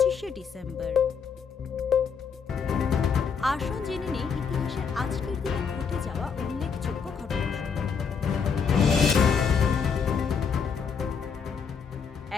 তেইশে ডিসেম্বর। আসুন জেনে নেই ইতিহাসের আজকের দিনে ঘটে যাওয়া উল্লেখযোগ্য ঘটনাসমূহ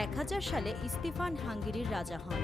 এক হাজার সালে ইস্তিফান হাঙ্গেরির রাজা হন।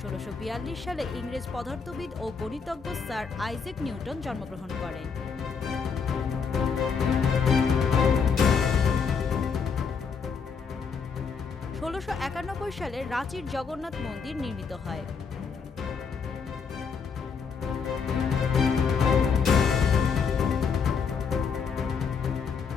ষোলোশো সালে ইংরেজ পদার্থবিদ ও গণিতজ্ঞ স্যার আইজেক নিউটন জন্মগ্রহণ করেন। ষোলোশো একানব্বই সালে রাঁচির জগন্নাথ মন্দির নির্মিত হয়।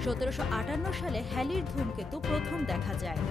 সতেরোশো আটান্ন সালে হ্যালির ধূমকেতু প্রথম দেখা যায়।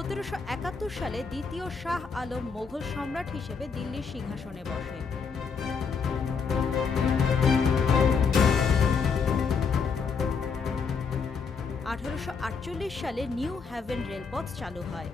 সতেরোশো একাত্তর সালে দ্বিতীয় শাহ আলম মোগল সম্রাট হিসেবে দিল্লির সিংহাসনে বসেন আঠারোশো আটচল্লিশ সালে নিউ হ্যাভেন রেলপথ চালু হয়।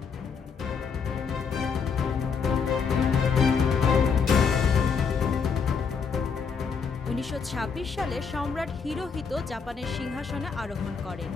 উনিশশো ছাব্বিশ সালে সম্রাট হিরোহিতো জাপানের সিংহাসনে আরোহণ করেন।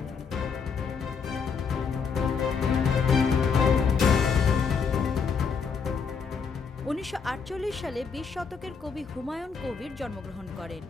উনিশশো আটচল্লিশ সালে বিশ শতকের কবি হুমায়ুন কবির জন্মগ্রহণ করেন।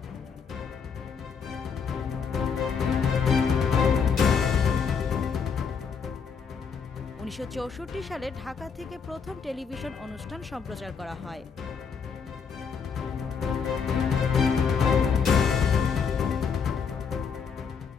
উনিশশো চৌষট্টি সালে ঢাকা থেকে প্রথম টেলিভিশন অনুষ্ঠান সম্প্রচার করা হয়।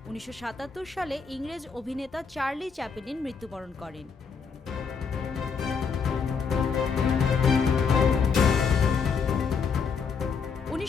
উনিশশো সাতাত্তর সালে ইংরেজ অভিনেতা চার্লি চ্যাপেলিন মৃত্যুবরণ করেন।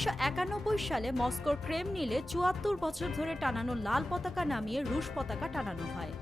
উনিশশো একানব্বই সালে মস্কোর ক্রেমনিলে চুয়াত্তর বছর ধরে টানানো লাল পতাকা নামিয়ে রুশ পতাকা টানানো হয়।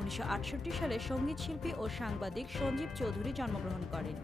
উনিশশো আটষট্টি সালে সংগীত শিল্পী ও সাংবাদিক সঞ্জীব চৌধুরী জন্মগ্রহণ করেন।